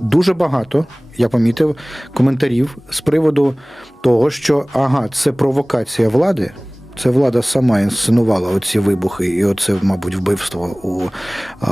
дуже багато, я помітив, коментарів з приводу того, що ага, це провокація влади. Це влада сама інсценувала оці вибухи і оце, мабуть, вбивство у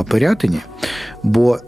Пирятині. Бо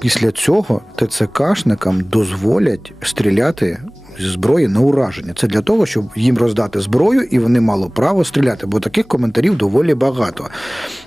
після цього ТЦКшникам дозволять стріляти зі зброї на ураження. Це для того, щоб їм роздати зброю, і вони мали право стріляти, бо таких коментарів доволі багато.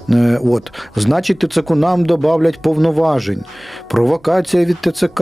Е, От, значить, ТЦК нам додавлять повноважень, провокація від ТЦК.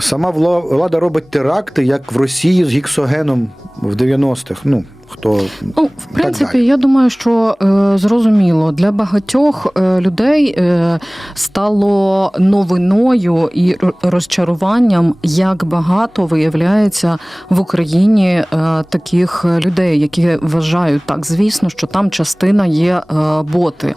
Сама влада робить теракти, як в Росії з гіксогеном в 90-х. Ну, хто Ну, в принципі, я думаю, що е, зрозуміло для багатьох е, людей е, стало новиною і розчаруванням, як багато виявляється в Україні е, таких людей, які вважають так, звісно, що там частина є е, боти,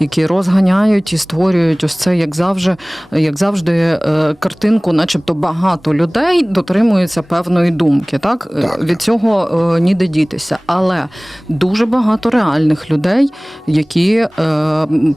які розганяють і створюють ось це, як завжди, як завжди, е, картинку, начебто багато людей дотримуються певної думки. Так, Е, Так, від так. цього е, ніде дітися. Але дуже багато реальних людей, які е,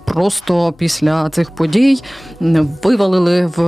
просто після цих подій вивалили в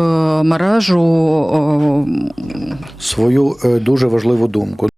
мережу. е, свою е, дуже важливу думку.